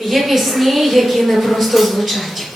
Є пісні, які не просто звучать.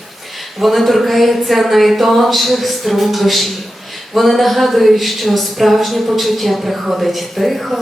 Вони торкаються найтонших струн душі. Вони нагадують, що справжнє почуття приходить тихо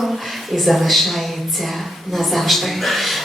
і залишається назавжди.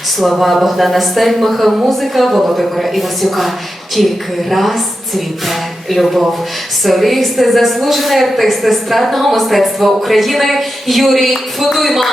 Слова Богдана Стельмаха, музика Володимира Івасюка. Тільки раз цвіте любов. Солісти, заслужений артист естрадного мистецтва України Юрій Фудуйма.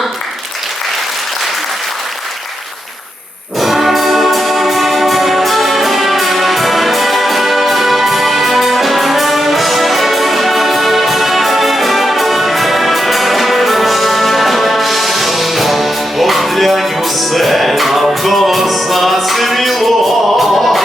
Усе навколо зацвіло,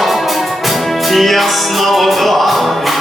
ясна вода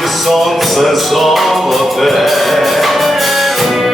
і сонце золоте,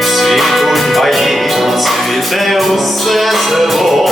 світуть гаї, цвіте усе село.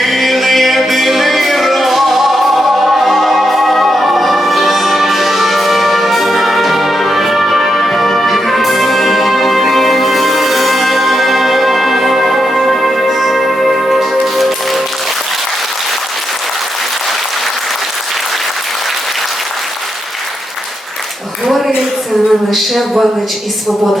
Лише велич і свобода,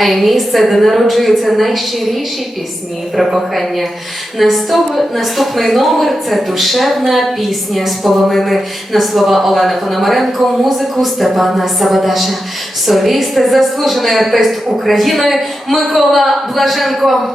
а й місце, де народжуються найщиріші пісні про кохання. Наступ- Наступний номер це душевна пісня з полонини на слова Олени Пономаренко, музику Степана Савадаша. Солісти, заслужений артист України Микола Блаженко.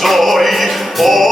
soli, oh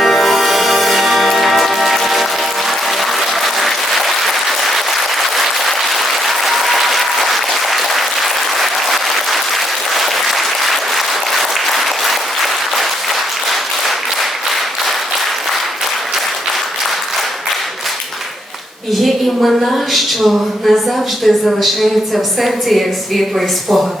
назавжди залишаються в серці як світлий спогад.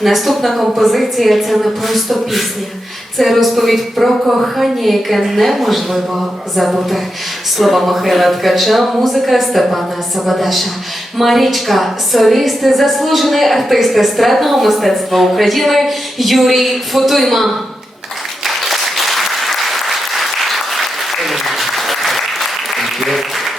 Наступна композиція це не просто пісня, це розповідь про кохання, яке неможливо забути. Слова Михайла Ткача, музика Степана Сабадаша. Марічка, соліст, заслужений артист естрадного мистецтва України Юрій Футуйма.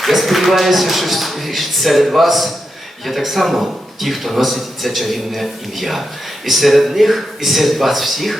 Я сподіваюся, що серед вас є так само ті, хто носить це чарівне ім'я. І серед них, і серед вас всіх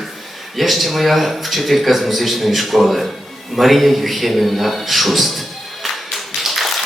є ще моя вчителька з музичної школи Марія Юхимівна Шуст.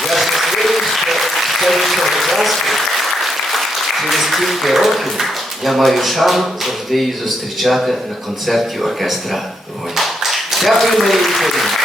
Я щасливий, що цього часу, через кілька років, я маю шану завжди її зустрічати на концерті оркестра Воля. Дякую, Марія Юхимівна.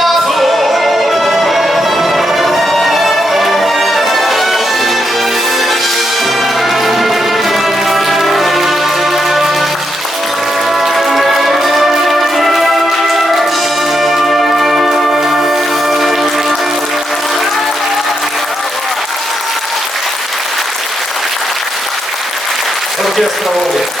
キラキラし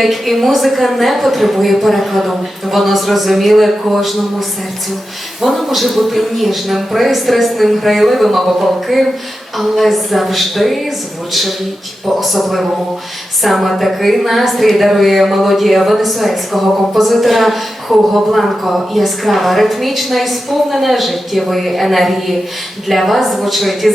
як і музика, не потребує перекладу. Воно зрозуміле кожному серцю. Воно може бути ніжним, пристрасним, грайливим або палким, але завжди звучить по-особливому. Саме такий настрій дарує мелодія венесуельського композитора Хуго Бланко, яскрава, ритмічна і сповнена життєвої енергії. Для вас звучить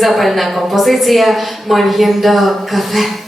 запальна композиція Мольєндо Кафе.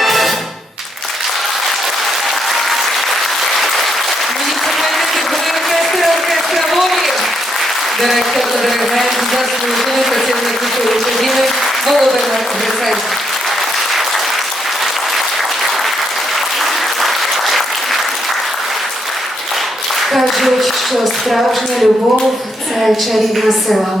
Кажуть, що справжня любов це чарівна сила,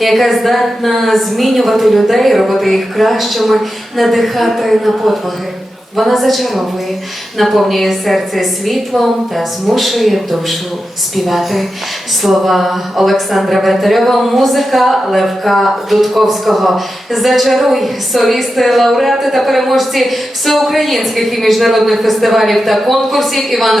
яка здатна змінювати людей, робити їх кращими, надихати на подвиги. Вона зачаровує, наповнює серце світлом та змушує душу співати. Слова Олександра Вертарьова, музика Левка Дудковського. Зачаруй солісти, лауреати та переможці всеукраїнських і міжнародних фестивалів та конкурсів Іван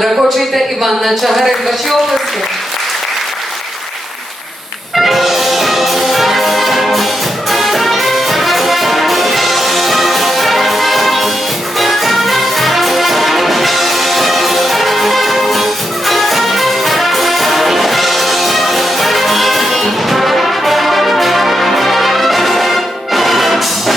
Ракочий та Іванна Чагарик. Ваші оплески.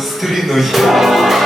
Зустріну я,